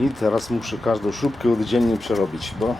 I teraz muszę każdą śrubkę oddzielnie przerobić, bo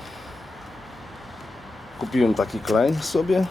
kupiłem taki klej sobie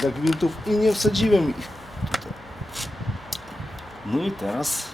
dla gwintów i nie wsadziłem ich. No i teraz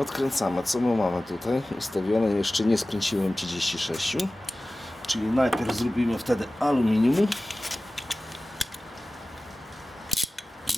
odkręcamy. Co my mamy tutaj ustawione? Jeszcze nie skręciłem 36. Czyli najpierw zrobimy wtedy aluminium.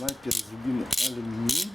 Najpierw zrobimy aluminium.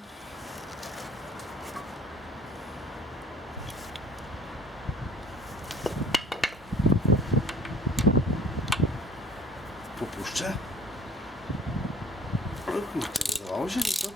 Wydawało się, że to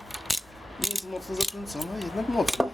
nie jest mocno zakręcone, jednak mocno.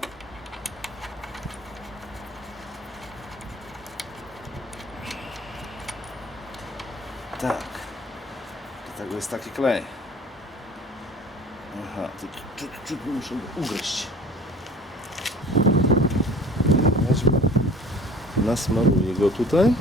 Tak. Dlatego jest taki klej. Aha, tylko ciut, muszę go ugryźć. Nasmaruję go tutaj.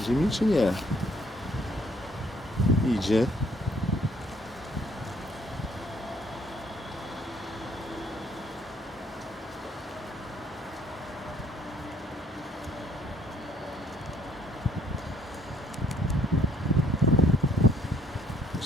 Idzie mi czy nie? Idzie.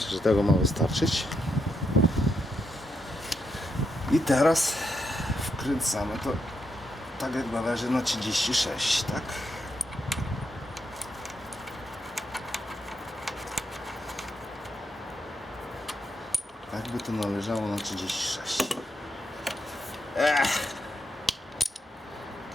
Myślę, że tego ma wystarczyć. I teraz wkręcamy to tak jak należy na 36, tak? Tak by to należało na 36. Ech.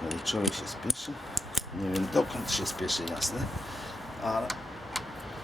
Kiedy człowiek się spieszy, nie wiem dokąd się spieszy, jasne, ale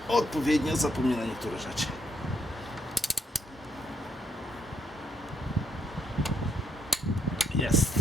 odpowiednio zapomina niektóre rzeczy. Jest.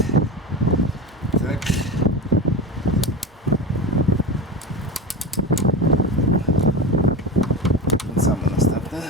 Tak. Kręcamy następne.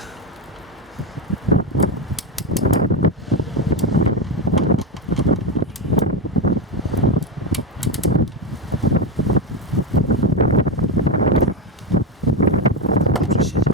Dobrze siedzi.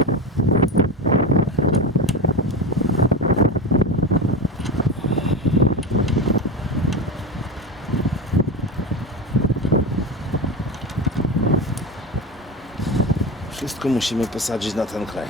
Wszystko musimy posadzić na ten klej.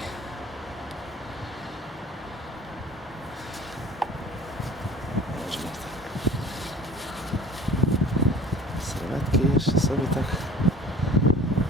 Serwetki jeszcze sobie tak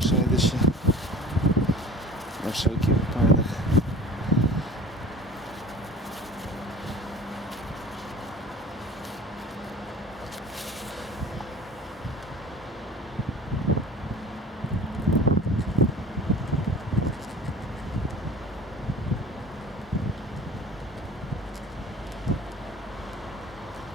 przejdę się na wszelki wypadek.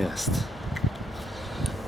Jest.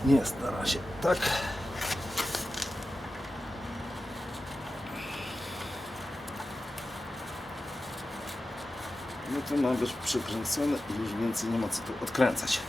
Jest na razie. Tak. No to ma być przykręcone i już więcej nie ma co tu odkręcać.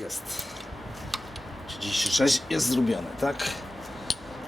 Jest. 36 jest zrobione, tak?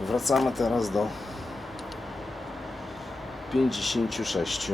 Wracamy teraz do 56.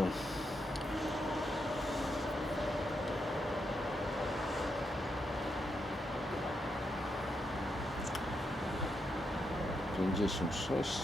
Pięćdziesiąt sześć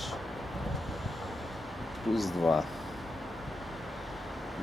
plus dwa.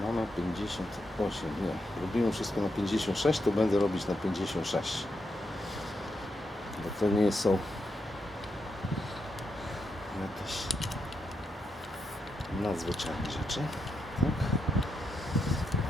Mamy 58. Nie, robimy wszystko na 56, to będę robić na 56. Bo to nie są nadzwyczajne rzeczy. Tak?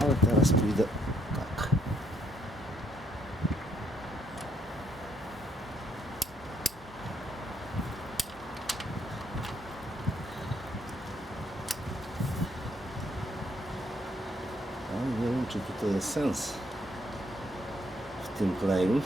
Ale teraz pójdę tak. Ale nie wiem, czy tutaj jest sens w tym kleju.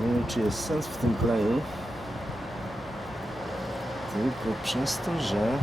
Nie wiem, czy jest sens w tym kleju. Tylko przez to, że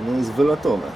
ono jest wylatowe.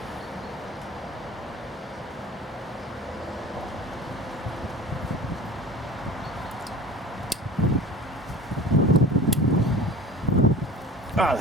Ale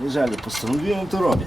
jeżeli postanowiłem, to robię.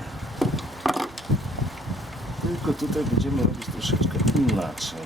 Tylko tutaj będziemy robić troszeczkę inaczej.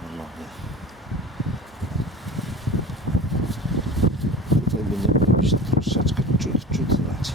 Panowie. Tutaj będziemy robić troszeczkę ciut, ciut inaczej.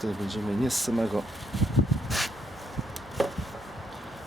Tutaj będziemy nie z samego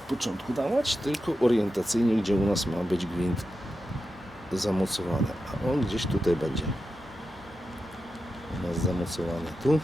początku dawać, tylko orientacyjnie, gdzie u nas ma być gwint zamocowany. A on gdzieś tutaj będzie. U nas zamocowany tu.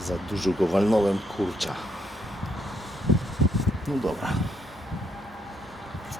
Za dużo go walnąłem, kurcza. No dobra.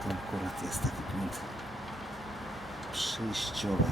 Tam akurat jest taki gwint przejściowy.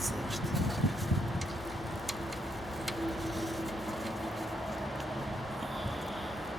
Coś tam.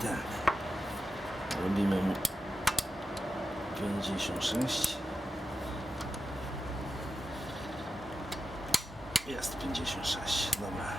Tak. Robimy mu 56. Jest 56. Dobra.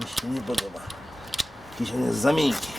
Mi się nie podoba. Jakiś jest za miękki.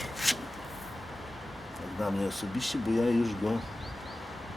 Jak dla mnie osobiście, bo ja już go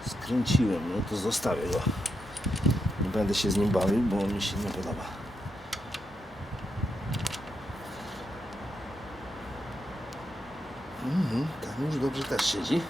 skręciłem. No to zostawię go. Będę się z nim bawił, bo mi się nie podoba. Mhm, ten już dobrze też siedzi.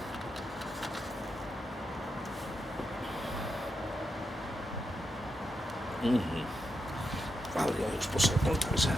Mhm. Ale ja już poszedłem, także...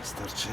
Wystarczy.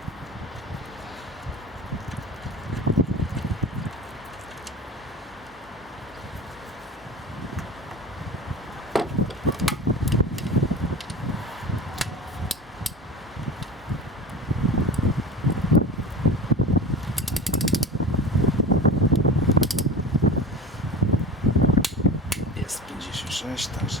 Jest 56, także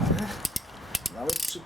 ale nawet przy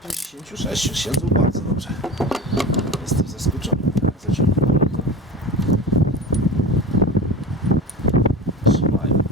56 siedzą bardzo dobrze. Jestem zaskoczony. Zaciągnąłem to trzymają.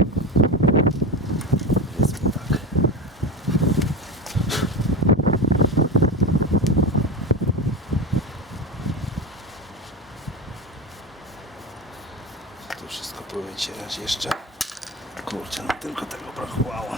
Powiedzmy tak. To wszystko powycierać jeszcze. Kurczę, no tylko tego brakowało.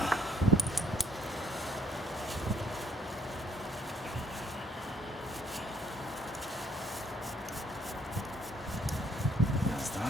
Jazda.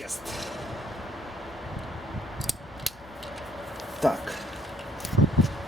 Jest. Tak.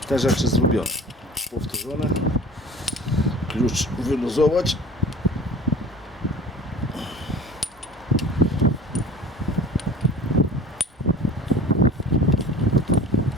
Te rzeczy zrobione. Powtórzone. Klucz wyluzować.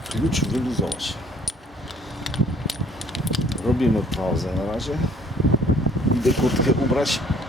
Klucz wyluzować. Robimy pauzę na razie. Idę kurtkę ubrać.